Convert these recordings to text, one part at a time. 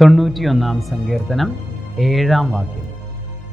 തൊണ്ണൂറ്റിയൊന്നാം സങ്കീർത്തനം ഏഴാം വാക്യം.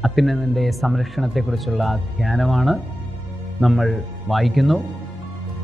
അത്യുന്നതിന്റെ സംരക്ഷണത്തെക്കുറിച്ചുള്ള ധ്യാനമാണ് നമ്മൾ വായിക്കുന്നു.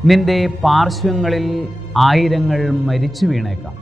നിന്റെ പാർശ്വങ്ങളിൽ ആയിരങ്ങൾ മരിച്ചു വീണേക്കാം.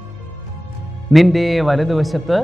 നിന്റെ വലതുവശത്ത്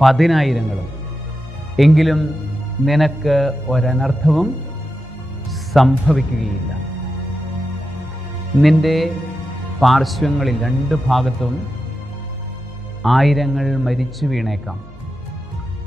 പതിനായിരങ്ങളും. എങ്കിലും നിനക്ക് ഒരനർത്ഥവും സംഭവിക്കുകയില്ല. നിന്റെ പാർശ്വങ്ങളിൽ രണ്ട് ഭാഗത്തും ആയിരങ്ങൾ മരിച്ചു വീണേക്കാം.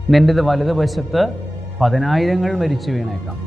നിന്റെത് വലതുവശത്ത് പതിനായിരങ്ങൾ മരിച്ചു വീണേക്കാം.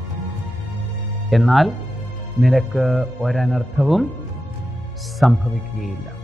എന്നാൽ നിനക്ക് ഒരനർത്ഥവും സംഭവിക്കുകയില്ല.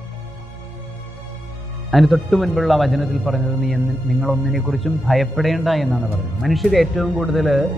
അതിന് തൊട്ടു മുൻപുള്ള വചനത്തിൽ പറഞ്ഞത് നീ നിങ്ങളൊന്നിനെക്കുറിച്ചും ഭയപ്പെടേണ്ട എന്നാണ് പറഞ്ഞത്. മനുഷ്യർ ഏറ്റവും കൂടുതൽ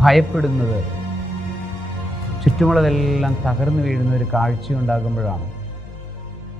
ഭയപ്പെടുന്നത് ചുറ്റുമുള്ളതെല്ലാം തകർന്നു വീഴുന്ന ഒരു കാഴ്ച ഉണ്ടാകുമ്പോഴാണ്.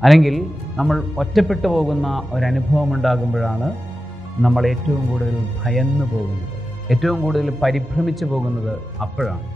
അല്ലെങ്കിൽ നമ്മൾ ഒറ്റപ്പെട്ടു പോകുന്ന ഒരനുഭവം ഉണ്ടാകുമ്പോഴാണ് നമ്മൾ ഏറ്റവും കൂടുതൽ ഭയന്നു പോകുന്നത് ഏറ്റവും കൂടുതൽ പരിഭ്രമിച്ചു പോകുന്നത് അപ്പോഴാണ്.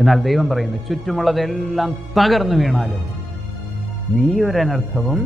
എന്നാൽ ദൈവം പറയുന്നു ചുറ്റുമുള്ളതെല്ലാം തകർന്നു വീണാലും നീ ഒരനർത്ഥവും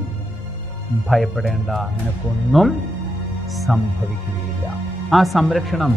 ഭയപ്പെടേണ്ട. നിനക്കൊന്നും സംഭവിക്കുകയില്ല. ആ സംരക്ഷണം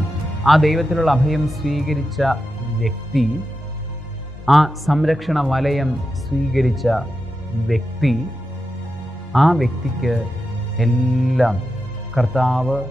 ആ ദൈവത്തിലുള്ള അഭയം സ്വീകരിച്ച വ്യക്തി ആ സംരക്ഷണ വലയം സ്വീകരിച്ച വ്യക്തി ആ വ്യക്തിക്ക് എല്ലാം കർത്താവ്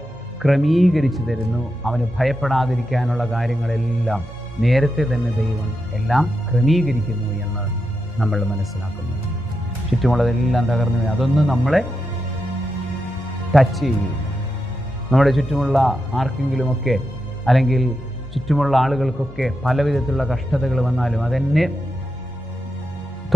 ക്രമീകരിച്ചു തരുന്നു. അവന് ഭയപ്പെടാതിരിക്കാനുള്ള കാര്യങ്ങളെല്ലാം നേരത്തെ തന്നെ ദൈവം എല്ലാം ക്രമീകരിക്കുന്നു എന്ന് നമ്മൾ മനസ്സിലാക്കുന്നു. ചുറ്റുമുള്ളതെല്ലാം തകർന്നു അതൊന്ന് നമ്മളെ ടച്ച് ചെയ്യുകയും നമ്മുടെ ചുറ്റുമുള്ള ആർക്കെങ്കിലുമൊക്കെ അല്ലെങ്കിൽ ചുറ്റുമുള്ള ആളുകൾക്കൊക്കെ പല വിധത്തിലുള്ള കഷ്ടതകൾ വന്നാലും അതെന്നെ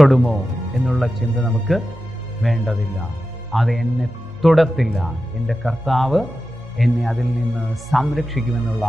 തൊടുമോ എന്നുള്ള ചിന്ത നമുക്ക് വേണ്ടതില്ല. അത് എന്നെ തൊടത്തില്ല എന്റെ കർത്താവ് എന്നെ അതിൽ നിന്ന് സംരക്ഷിക്കുമെന്നുള്ള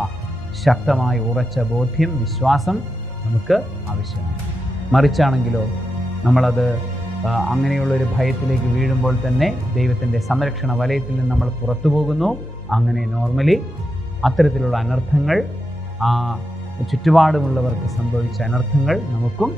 ശക്തമായ ഉറച്ച ബോധ്യം വിശ്വാസം നമുക്ക് ആവശ്യമാണ്. മറിച്ചാണെങ്കിലോ നമ്മളത് അങ്ങനെയുള്ളൊരു ഭയത്തിലേക്ക് വീഴുമ്പോൾ തന്നെ ദൈവത്തിന്റെ സംരക്ഷണ വലയത്തിൽ നിന്ന് നമ്മൾ പുറത്തു പോകുന്നു. അങ്ങനെ നോർമലി അത്തരത്തിലുള്ള അനർത്ഥങ്ങൾ ആ ചുറ്റുപാടുമുള്ളവർക്ക് സംഭവിച്ച അനർത്ഥങ്ങൾ നമുക്കും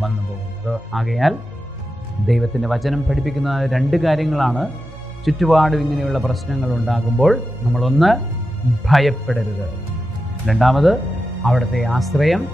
വന്നു പോകുന്നത്. ആകയാൽ ദൈവത്തിന്റെ വചനം പഠിപ്പിക്കുന്ന രണ്ട് കാര്യങ്ങളാണ്. ചുറ്റുപാടും ഇങ്ങനെയുള്ള പ്രശ്നങ്ങൾ ഉണ്ടാകുമ്പോൾ നമ്മളൊന്ന് ഭയപ്പെടരുത്. രണ്ടാമത് അവിടുത്തെ ആശ്രയം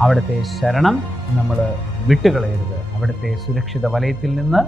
അവിടുത്തെ ശരണം നമ്മൾ വിട്ടുകളയരുത്. അവിടുത്തെ സുരക്ഷിത വലയത്തിൽ നിന്ന്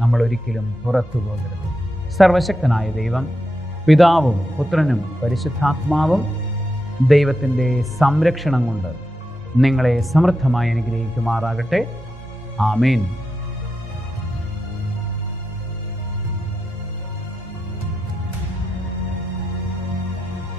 നമ്മൾ ഒരിക്കലും പുറത്തു പോകരുത്. സർവശക്തനായ ദൈവം പിതാവും പുത്രനും പരിശുദ്ധാത്മാവും ദൈവത്തിന്റെ സംരക്ഷണം കൊണ്ട് നിങ്ങളെ സമൃദ്ധമായി അനുഗ്രഹിക്കുമാറാകട്ടെ. ആമേൻ.